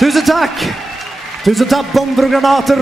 Tusen tack! Tusen tack bomber och granater!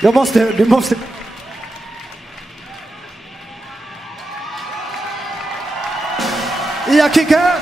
Jag måste, du måste... Ia Kicke!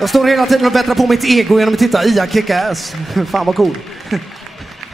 Jag står hela tiden och bättrar på mitt ego genom att titta Ia Kickass. Fan vad cool.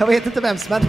Jag vet inte vems, men...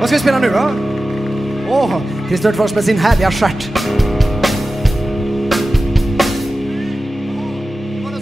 Vad ska vi spela nu då? Åh, Christer Örtfors med sin härliga stjärt.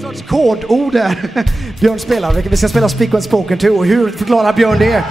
sorts kodord där Björn spelar. Vi ska spela Speak When Spoken To. Hur förklarar Björn det?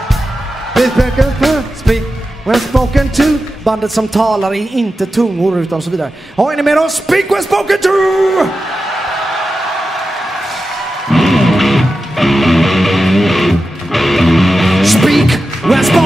Speak When Spoken To. Bandet som talar i inte tungor utan så vidare. Har ni med oss Speak When Spoken To?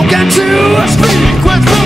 got to speak with me.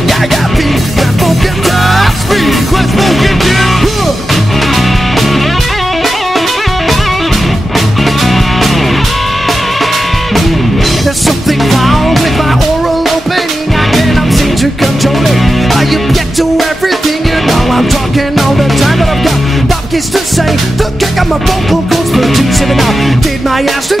I asked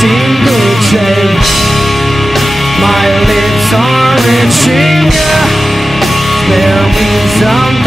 single change. My lips are itching There means something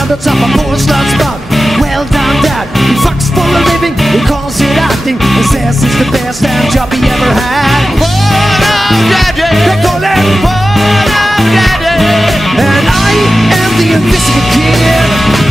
on the top of porn star spot Well done Dad. He fucks for a living He calls it acting And says it's the best damn job he ever had. Porn out daddy? They call him Porn out daddy. And I am the invisible kid.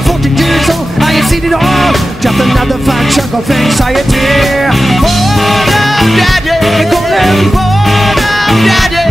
I am 14 years old, I have seen it all. Just another fat chunk of anxiety. What up, daddy? Call him What up, daddy?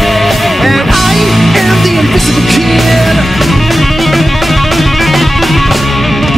And I am the invisible kid.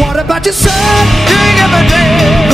What about your son? Do you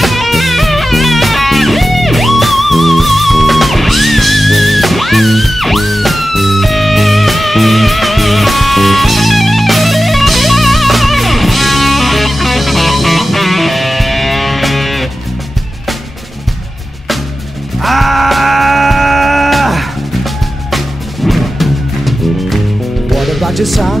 What about your son?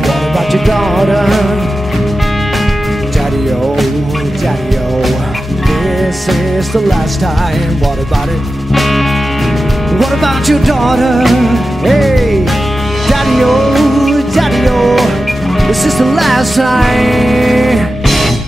What about your daughter? Daddy oh, daddy oh, this is the last time. What about it? What about your daughter? Hey, daddy oh, daddy oh, this is the last time.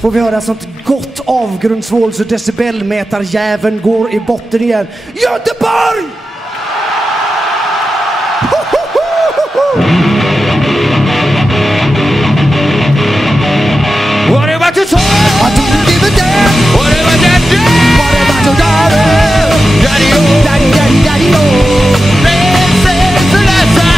Får vi höra sånt gott avgrundsvål så decibelmätarjäveln går i botten igen. Göteborg!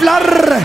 Jävlar!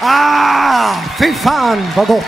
ah, fy fan vad gott!